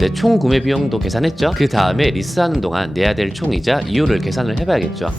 내총 구매 비용도 계산했죠? 그 다음에 리스하는 동안 내야 될 총 이자 이율을 계산을 해봐야겠죠.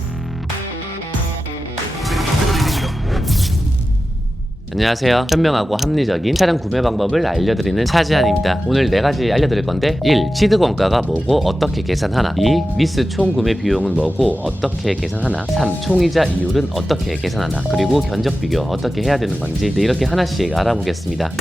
안녕하세요. 현명하고 합리적인 차량 구매 방법을 알려드리는 차지한입니다. 오늘 네 가지 알려드릴 건데 1. 시드 원가가 뭐고 어떻게 계산하나 2. 리스 총 구매 비용은 뭐고 어떻게 계산하나 3. 총이자 이율은 어떻게 계산하나 그리고 견적 비교 어떻게 해야 되는 건지 네, 이렇게 하나씩 알아보겠습니다.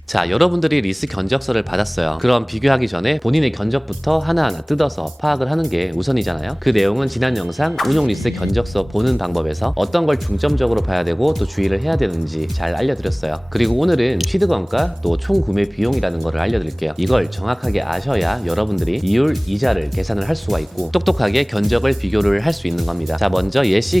자, 여러분들이 리스 견적서를 받았어요. 그럼 비교하기 전에 본인의 견적부터 하나하나 뜯어서 파악을 하는 게 우선이잖아요. 그 내용은 지난 영상 운용 리스 견적서 보는 방법에서 어떤 걸 중점적으로 봐야 되고 또 주의를 해야 되는지 잘 알려드렸어요. 그리고 오늘은 취득원가 또 총 구매 비용이라는 거를 알려드릴게요. 이걸 정확하게 아셔야 여러분들이 이율 이자를 계산을 할 수가 있고 똑똑하게 견적을 비교를 할 수 있는 겁니다. 자, 먼저 예시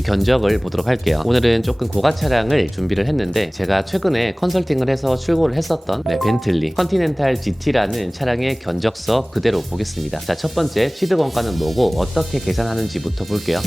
견적을 보도록 할게요. 오늘은 조금 고가 차량을 준비를 했는데 제가 최근에 컨설팅을 해서 출고를 했었던 네, 벤틀리 컨티넨탈 GT라는 차량의 견적서 그대로 보겠습니다. 자, 첫 번째 취득 원가는 뭐고 어떻게 계산하는지부터 볼게요.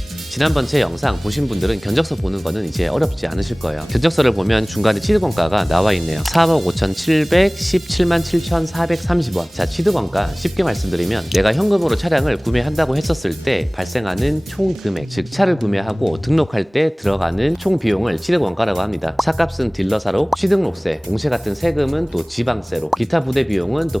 지난번 제 영상 보신 분들은 견적서 보는 거는 이제 어렵지 않으실 거예요. 견적서를 보면 중간에 취득원가가 나와 있네요. 3억 5,717만 7,430원. 자, 취득원가 쉽게 말씀드리면 내가 현금으로 차량을 구매한다고 했었을 때 발생하는 총 금액, 즉 차를 구매하고 등록할 때 들어가는 총 비용을 취득원가라고 합니다. 차값은 딜러사로, 취등록세, 공세 같은 세금은 또 지방세로, 기타 부대 비용은 또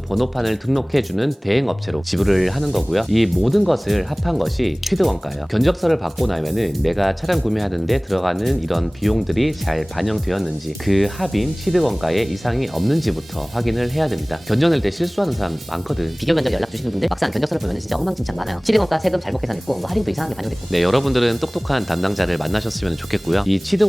번호판을 등록해주는 대행업체로 지불을 하는 거고요. 이 모든 것을 합한 것이 취득원가예요. 견적서를 받고 나면은 내가 차량 구매하는데 들어가는 이런 비용들이 잘 반영되었는지 그 합인 취득원가에 이상이 없는지부터 확인을 해야 됩니다. 견적 낼 때 실수하는 사람 많거든. 비교 견적 연락 주시는 분들 막상 견적서를 보면 진짜 엉망진창 많아요. 취득원가 세금 잘못 계산했고 뭐 할인도 이상하게 반영됐고 네, 여러분들은 똑똑한 담당자를 만나셨으면 좋겠고요. 이 취득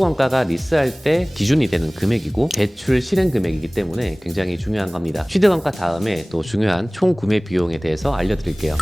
원가가 리스할 때 기준이 되는 금액이고 대출 실행 금액이기 때문에 굉장히 중요한 겁니다. 취득 원가 다음에 또 중요한 총 구매 비용에 대해서 알려드릴게요.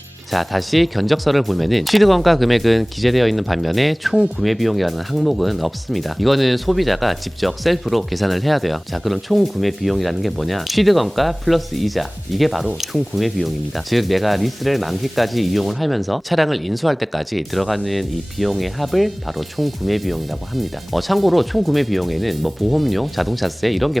자, 다시 견적서를 보면은 취득원가 금액은 기재되어 있는 반면에 총 구매 비용이라는 항목은 없습니다. 이거는 소비자가 직접 셀프로 계산을 해야 돼요. 자, 그럼 총 구매 비용이라는 게 뭐냐? 취득원가 플러스 이자. 이게 바로 총 구매 비용입니다. 즉, 내가 리스를 만기까지 이용을 하면서 차량을 인수할 때까지 들어가는 이 비용의 합을 바로 총 구매 비용이라고 합니다. 어, 참고로 총 구매 비용에는 뭐 보험료, 자동차세 이런 게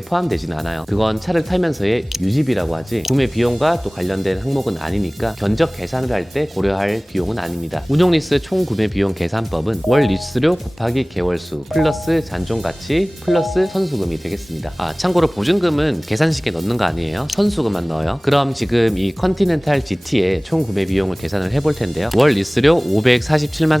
포함되지는 않아요. 그건 차를 타면서의 유지비라고 하지 구매 비용과 또 관련된 항목은 아니니까 견적 계산을 할때 고려할 비용은 아닙니다. 운용 리스 총 구매 비용 계산법은 월 리스료 곱하기 개월수 플러스 잔존 가치 플러스 선수금이 되겠습니다. 아 참고로 보증금은 계산식에 넣는 거 아니에요. 선수금만 넣어요. 그럼 지금 이 컨티넨탈 GT의 총 구매 비용을 계산을 해볼 텐데요. 월 리스료 547만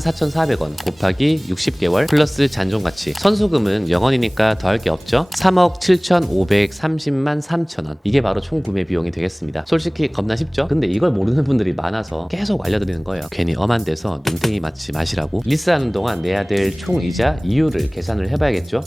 4,400원 곱하기 60개월 플러스 잔존 가치 선수금은 0원이니까 더할 게 없죠. 3억 7,530만 3천원 이게 바로 총 구매 비용이 되겠습니다. 솔직히 겁나 쉽죠? 근데 이걸 모르는 분들이 많아서 계속 알려드리는 거예요. 괜히 엄한 데서 눈탱이 맞지 마시라고. 리스하는 동안 내야 될 총 이자 이율을 계산을 해봐야겠죠?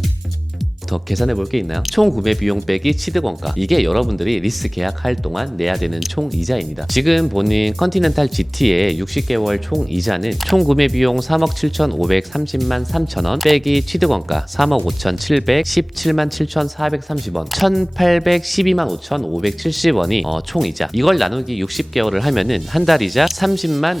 더 계산해 볼 게 있나요? 총 구매 비용 빼기 취득 원가. 이게 여러분들이 리스 계약할 동안 내야 되는 총 이자입니다. 지금 본인 컨티넨탈 GT의 60개월 총 이자는 총 구매 비용 3억 7,530만 3천 원 빼기 취득 원가 3억 5,717만 7,430원 1,812만 5,570원이 어, 총 이자. 이걸 나누기 60개월을 하면은 한 달 이자 30만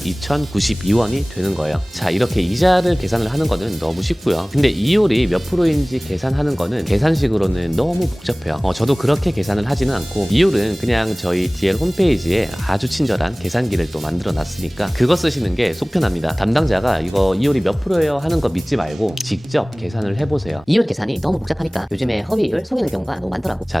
2,092원이 되는 거예요. 자, 이렇게 이자를 계산을 하는 거는 너무 쉽고요. 근데 이율이 몇 프로인지 계산하는 거는 계산식으로는 너무 복잡해요. 어, 저도 그렇게 계산을 하지는 않고 이율은 그냥 저희 DL 홈페이지에 아주 친절한 계산기를 또 만들어 놨으니까 그거 쓰시는 게 속 편합니다. 담당자가 이거 이율이 몇 프로예요 하는 거 믿지 말고 직접 계산을 해보세요. 이율 계산이 너무 복잡하니까 요즘에 허위율 속이는 경우가 너무 많더라고. 자,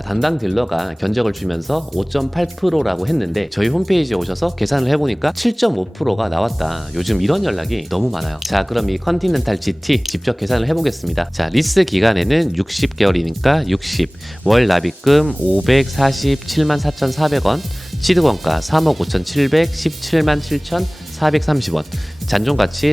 담당 딜러가 견적을 주면서 5.8%라고 했는데 저희 홈페이지에 오셔서 계산을 해보니까 7.5%가 나왔다. 요즘 이런 연락이 너무 많아요. 자, 그럼 이 컨티넨탈 GT 직접 계산을 해보겠습니다. 자, 리스 기간에는 60 개월이니까 60, 월 납입금 547만 4,400원, 취득원가 3억 5,717만 7,430원, 잔존가치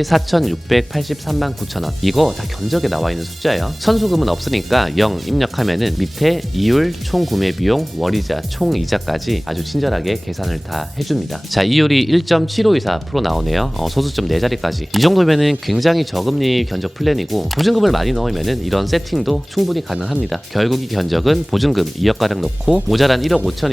4,683만 9천원. 이거 다 견적에 나와 있는 숫자예요. 선수금은 없으니까 0 입력하면은 밑에 이율, 총 구매 비용, 월이자, 총 이자까지 아주 친절하게 계산을 다 해줍니다. 자, 이율이 1.7524% 나오네요. 어, 소수점 4자리까지. 이 정도면은 굉장히 저금리 견적 플랜이고 보증금을 많이 넣으면은 이런 세팅도 충분히 가능합니다. 결국 이 견적은 보증금 2억가량 넣고 모자란 1억 5천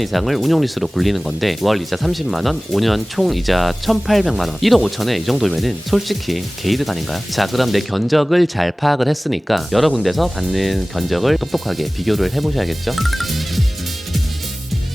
이상을 운용리스로 굴리는 건데 월 이자 30만 원, 5년 총 이자 1,800만 원. 1억 5천에 이 정도면 정도면은 솔직히 게이득 아닌가요? 자, 그럼 내 견적을 잘 파악을 했으니까 여러 군데서 받는 견적을 똑똑하게 비교를 해보셔야겠죠?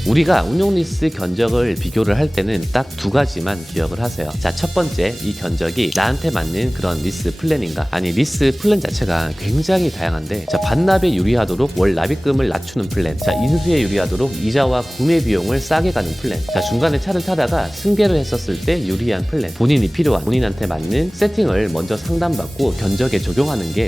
우리가 운용 리스 견적을 비교를 할 때는 딱 두 가지만 기억을 하세요. 자, 첫 번째, 이 견적이 나한테 맞는 그런 리스 플랜인가? 아니, 리스 플랜 자체가 굉장히 다양한데, 자, 반납에 유리하도록 월 납입금을 낮추는 플랜, 자, 인수에 유리하도록 이자와 구매 비용을 싸게 가는 플랜, 자, 중간에 차를 타다가 승계를 했었을 때 유리한 플랜, 본인이 필요한, 본인한테 맞는 세팅을 먼저 상담받고 견적에 적용하는 게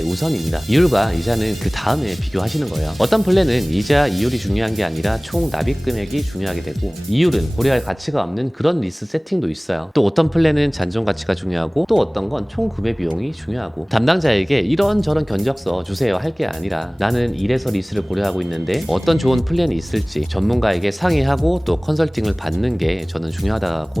우선입니다. 이율과 이자는 그 다음에 비교하시는 거예요. 어떤 플랜은 이자 이율이 중요한 게 아니라 총 납입 금액 이 중요하게 되고 이율은 고려할 가치가 없는 그런 리스 세팅도 있어요. 또 어떤 플랜은 잔존 가치가 중요하고 또 어떤 건 총 구매 비용이 중요하고 담당자에게 이런저런 견적서 주세요 할 게 아니라 나는 이래서 리스를 고려하고 있는데 어떤 좋은 플랜이 있을지 전문가에게 상의하고 또 컨설팅을 받는 게 저는 중요하다고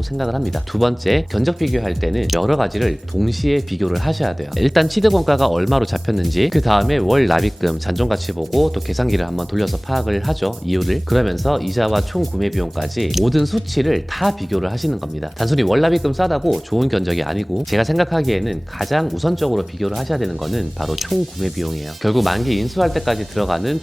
생각을 합니다. 두 번째 견적 비교할 때는 여러 가지를 동시에 비교를 하셔야 돼요. 일단 취득 원가가 얼마로 잡혔는지 그 다음에 월 납입금 잔존 가치 보고 또 계산기를 한번 돌려서 파악을 하죠 이율을 그러면서 이자와 총 구매 비용까지 모든 수치를 다 비교를 하시는 겁니다. 단순히 월납입금 싸다고 좋은 견적이 아니고 제가 생각하기에는 가장 우선적으로 비교를 하셔야 되는 거는 바로 총 구매 비용이에요. 결국 만기 인수할 때까지 들어가는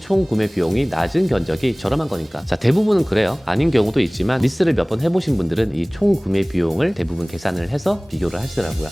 총 구매 비용이 낮은 견적이 저렴한 거니까. 자 대부분은 그래요. 아닌 경우도 있지만 리스를 몇 번 해보신 분들은 이 총 구매 비용을 대부분 계산을 해서 비교를 하시더라고요.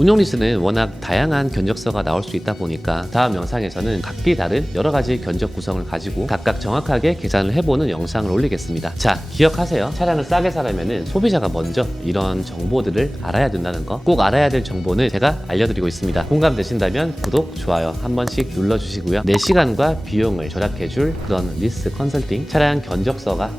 운용 리스는 워낙 다양한 견적서가 나올 수 있다 보니까 다음 영상에서는 각기 다른 여러 가지 견적 구성을 가지고 각각 정확하게 계산을 해보는 영상을 올리겠습니다. 자, 기억하세요. 차량을 싸게 사려면 소비자가 먼저 이런 정보들을 알아야 된다는 거. 꼭 알아야 될 정보는 제가 알려드리고 있습니다. 공감되신다면 구독, 좋아요 한 번씩 눌러주시고요. 내 시간과 비용을 절약해줄 그런 리스 컨설팅, 차량 견적서가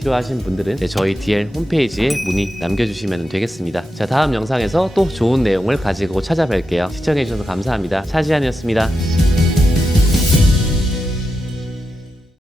필요하신 분들은 네, 저희 DL 홈페이지에 문의 남겨주시면 되겠습니다. 자, 다음 영상에서 또 좋은 내용을 가지고 찾아뵐게요. 시청해주셔서 감사합니다. 차지안이었습니다.